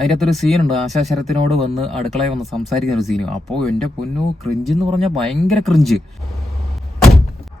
അതിന്റെ അകത്തൊരു സീനുണ്ട്. ആശാ ശരത്തിനോട് വന്ന് അടുക്കളയിൽ വന്ന് സംസാരിക്കുന്ന ഒരു സീന്. അപ്പോൾ എന്റെ പൊന്നു ക്രിഞ്ച് എന്ന് പറഞ്ഞാൽ ഭയങ്കര ക്രിഞ്ച്.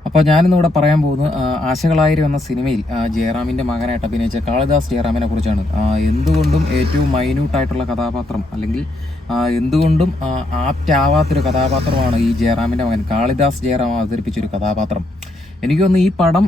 അപ്പോൾ ഞാനിന്നിവിടെ പറയാൻ പോകുന്നത് ആശകളായിരം എന്ന സിനിമയിൽ ജയറാമിന്റെ മകനായിട്ട് അഭിനയിച്ച കാളിദാസ് ജയറാമിനെ കുറിച്ചാണ്. എന്തുകൊണ്ടും ഏറ്റവും മൈന്യൂട്ടായിട്ടുള്ള കഥാപാത്രം അല്ലെങ്കിൽ എന്തുകൊണ്ടും ആപ്റ്റ് ആവാത്തൊരു കഥാപാത്രമാണ് ഈ ജയറാമിന്റെ മകൻ. കാളിദാസ് ജയറാം അവതരിപ്പിച്ചൊരു കഥാപാത്രം. എനിക്ക് തോന്നുന്നു ഈ പടം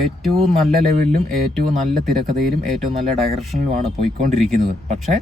ഏറ്റവും നല്ല ലെവലിലും ഏറ്റവും നല്ല തിരക്കഥയിലും ഏറ്റവും നല്ല ഡയറക്ഷനിലുമാണ് പോയിക്കൊണ്ടിരിക്കുന്നത്. പക്ഷേ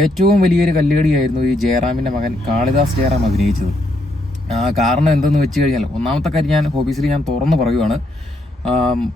ഏറ്റവും വലിയൊരു കല്ലുകടിയായിരുന്നു ഈ ജയറാമിന്റെ മകൻ കാളിദാസ് ജയറാം അഭിനയിച്ചത്. കാരണം എന്തെന്ന് വെച്ച് കഴിഞ്ഞാൽ ഒന്നാമത്തെ കാര്യം ഞാൻ ഹോബീസിൽ ഞാൻ തുറന്നു പറയുവാണ്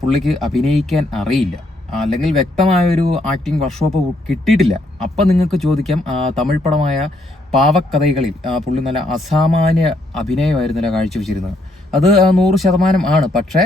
പുള്ളിക്ക് അഭിനയിക്കാൻ അറിയില്ല. അല്ലെങ്കിൽ വ്യക്തമായൊരു ആക്ടിങ് വർക്ക്ഷോപ്പ് കിട്ടിയിട്ടില്ല. അപ്പം നിങ്ങൾക്ക് ചോദിക്കാം തമിഴ് പടമായ പാവക്കഥകളിൽ പുള്ളി നല്ല അസാമാന്യ അഭിനയമായിരുന്നില്ല കാഴ്ചവെച്ചിരുന്നത്. അത് നൂറ് ശതമാനം ആണ്. പക്ഷേ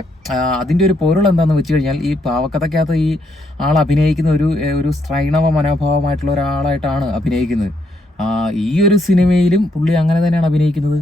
അതിന്റെ ഒരു പൊരുൾ എന്താണെന്ന് വെച്ച് കഴിഞ്ഞാൽ ഈ പാവക്കഥയ്ക്കകത്ത് ഈ ആൾ അഭിനയിക്കുന്ന ഒരു ഒരു സ്ത്രൈണവ മനോഭാവമായിട്ടുള്ള ഒരാളായിട്ടാണ് അഭിനയിക്കുന്നത്. ഈ ഒരു സിനിമയിലും പുള്ളി അങ്ങനെ തന്നെയാണ് അഭിനയിക്കുന്നത്.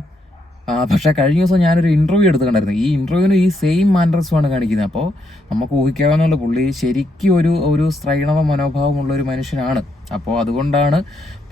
പക്ഷേ കഴിഞ്ഞ ദിവസം ഞാനൊരു ഇന്റർവ്യൂ എടുത്ത് കണ്ടായിരുന്നു ഈ ഇന്റർവ്യൂവിന് ഈ സെയിം മാൻഡ്രസുമാണ് കാണിക്കുന്നത്. അപ്പോൾ നമുക്ക് ഊഹിക്കാവുന്നുള്ള പുള്ളി ശരിക്കും ഒരു ഒരു സ്ത്രൈണവ മനോഭാവമുള്ള ഒരു മനുഷ്യനാണ്. അപ്പോൾ അതുകൊണ്ടാണ്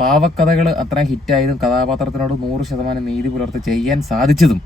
പാവക്കഥകൾ അത്രയും ഹിറ്റായതും കഥാപാത്രത്തിനോട് നൂറ് ശതമാനം നീതി പുലർത്തി ചെയ്യാൻ സാധിച്ചതും.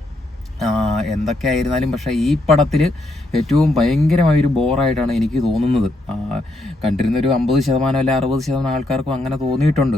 ആ, എന്തൊക്കെയായിരുന്നാലും പക്ഷേ ഈ പടത്തിൽ ഏറ്റവും ഭയങ്കരമായൊരു ബോറായിട്ടാണ് എനിക്ക് തോന്നുന്നത്. കണ്ടിരുന്ന ഒരു അമ്പത് ശതമാനം അല്ല അറുപത് ശതമാനം ആൾക്കാർക്കും അങ്ങനെ തോന്നിയിട്ടുണ്ട്.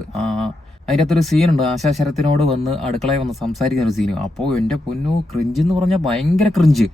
അതിന്റെ അകത്തൊരു സീനുണ്ട്. ആശാ ശരത്തിനോട് വന്ന് അടുക്കളയിൽ വന്ന് സംസാരിക്കുന്ന ഒരു സീന്. അപ്പോൾ എന്റെ പൊന്നു ക്രിഞ്ച് എന്ന് പറഞ്ഞാൽ ഭയങ്കര ക്രിഞ്ച്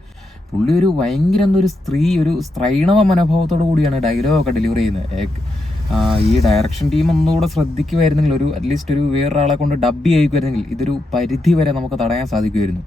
പുള്ളി ഒരു ഭയങ്കര എന്തൊരു സ്ത്രീ ഒരു സ്ത്രൈണവ മനോഭാവത്തോടു കൂടിയാണ് ഡയലോഗൊക്കെ ഡെലിവറി ചെയ്യുന്നത്. ഈ ഡയറക്ഷൻ ടീം ഒന്നുകൂടെ ശ്രദ്ധിക്കുമായിരുന്നെങ്കിൽ ഒരു അറ്റ്ലീസ്റ്റ് ഒരു വേറൊരാളെ കൊണ്ട് ഡബ് ചെയ്യുമായിരുന്നെങ്കിൽ ഇതൊരു പരിധി വരെ നമുക്ക് തടയാൻ സാധിക്കുമായിരുന്നു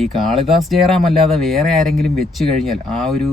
ഈ കാളിദാസ് ജയറാം അല്ലാതെ വേറെ ആരെങ്കിലും വെച്ച് കഴിഞ്ഞാൽ ആ ഒരു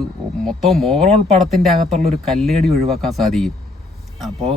മൊത്തം ഓവറോൾ പടത്തിന്റെ അകത്തുള്ള ഒരു കല്ലേടി ഒഴിവാക്കാൻ സാധിക്കും. അപ്പോൾ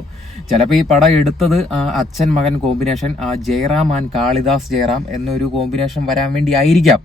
ചിലപ്പോൾ ഈ പടം എടുത്തത് ആ അച്ഛൻ മകൻ കോമ്പിനേഷൻ ആ ജയറാം ആൻഡ് കാളിദാസ് ജയറാം എന്നൊരു കോമ്പിനേഷൻ വരാൻ വേണ്ടി ആയിരിക്കാം.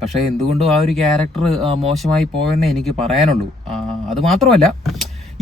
പക്ഷേ എന്തുകൊണ്ടും ആ ഒരു ക്യാരക്ടർ മോശമായി പോയെന്ന് എനിക്ക് പറയാനുള്ളൂ. അതുമാത്രമല്ല അത് മാത്രമല്ല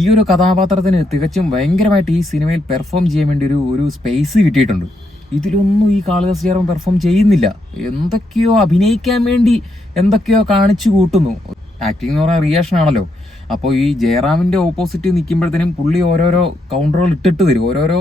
ഈ ഒരു കഥാപാത്രത്തിന് തികച്ചും ഭയങ്കരമായിട്ട് ഈ സിനിമയിൽ പെർഫോം ചെയ്യാൻ വേണ്ടി ഒരു ഒരു സ്പേസ് കിട്ടിയിട്ടുണ്ട്. ഇതിലൊന്നും ഈ കാളിദാസ് പെർഫോം ചെയ്യുന്നില്ല. എന്തൊക്കെയോ അഭിനയിക്കാൻ വേണ്ടി എന്തൊക്കെയോ കാണിച്ചു കൂട്ടുന്നു. ആക്ടിംഗ് എന്ന് പറഞ്ഞാൽ റിയാക്ഷൻ ആണല്ലോ. അപ്പോൾ ഈ ജയറാമിന്റെ ഓപ്പോസിറ്റ് നിൽക്കുമ്പോഴത്തേനും പുള്ളി ഓരോരോ കൗണ്ടറുകൾ ഇട്ടിട്ട് തരും. ഓരോരോ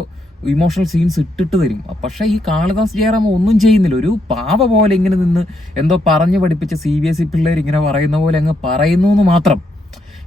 ഇമോഷണൽ സീൻസ് ഇട്ടിട്ട് തരും. പക്ഷേ ഈ കാളിദാസ് ജയറാം ഒന്നും ചെയ്യുന്നില്ല. ഒരു പാവ പോലെ ഇങ്ങനെ നിന്ന് എന്തോ പറഞ്ഞു പഠിപ്പിച്ച സി ബി എസ് ഇ പിള്ളേർ ഇങ്ങനെ പറയുന്ന പോലെ അങ്ങ് പറയുന്നു എന്ന് മാത്രം.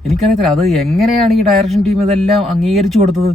എനിക്കറിയത്തില്ല. അത് എങ്ങനെയാണ് ഈ ഡയറക്ഷൻ ടീം ഇതെല്ലാം അംഗീകരിച്ചു കൊടുത്തത്?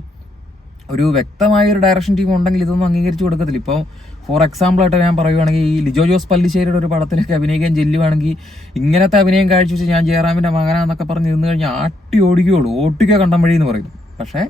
ഒരു വ്യക്തമായ ഒരു ഡയറക്ഷൻ ടീം ഉണ്ടെങ്കിൽ ഇതൊന്നും അംഗീകരിച്ചു കൊടുക്കത്തില്ല. ഇപ്പോൾ ഫോർ എക്സാമ്പിൾ ആയിട്ട് ഞാൻ പറയുവാണെങ്കിൽ ഈ ലിജോ ജോസ് പല്ലിശ്ശേരിയുടെ ഒരു പടത്തിലൊക്കെ അഭിനയിക്കാൻ ചെല്ലുവാണെങ്കിൽ ഇങ്ങനത്തെ അഭിനയം കാഴ്ചവെച്ച് ഞാൻ ജയറാമിന്റെ മകനാന്നൊക്കെ പറഞ്ഞ് ഇരുന്ന് കഴിഞ്ഞാൽ ആട്ടി ഓടിക്കുകയുള്ളൂ ഓട്ടിക്കുക കണ്ടം വഴി എന്ന് പറയും. പക്ഷേ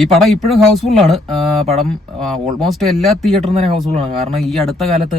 ഈ പടം ഇപ്പോഴും ഹൗസ്ഫുള്ളാണ് പടം ഓൾമോസ്റ്റ് എല്ലാ തിയേറ്ററും തന്നെ ഹൗസ്ഫുള്ളാണ് കാരണം ഈ അടുത്ത കാലത്ത്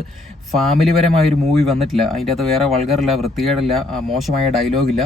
ഫാമിലിപരമായ ഒരു മൂവി വന്നിട്ടില്ല. അതിന്റെ അകത്ത് വേറെ വൾഗറില്ല വൃത്തികേടില്ല മോശമായ ഡയലോഗില്ല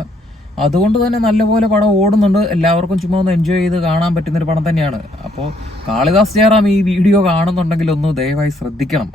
അതുകൊണ്ട് തന്നെ നല്ലപോലെ പടം ഓടുന്നുണ്ട്. എല്ലാവർക്കും ചുമ്മാ ഒന്ന് എൻജോയ് ചെയ്ത് കാണാൻ പറ്റുന്ന ഒരു പടം തന്നെയാണ്. അപ്പോൾ കാളിദാസ് ജയറാം ഈ വീഡിയോ കാണുന്നുണ്ടെങ്കിൽ ഒന്ന് ദയവായി ശ്രദ്ധിക്കണം.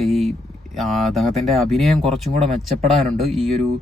ഈ അദ്ദേഹത്തിന്റെ അഭിനയം കുറച്ചും കൂടെ മെച്ചപ്പെടാനുണ്ട്. ഈ ഒരു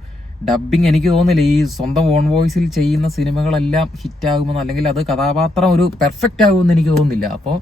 ഡബ്ബിങ് എനിക്ക് തോന്നുന്നില്ല. ഈ സ്വന്തം ഓൺ വോയിസിൽ ചെയ്യുന്ന സിനിമകളെല്ലാം ഹിറ്റാകുമെന്ന് അല്ലെങ്കിൽ അത് കഥാപാത്രം ഒരു പെർഫെക്റ്റ് ആകുമെന്ന് എനിക്ക് തോന്നുന്നില്ല. അപ്പോൾ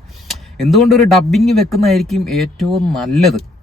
എന്തുകൊണ്ടൊരു ഡബ്ബിങ് വെക്കുന്നതായിരിക്കും ഏറ്റവും നല്ലത്?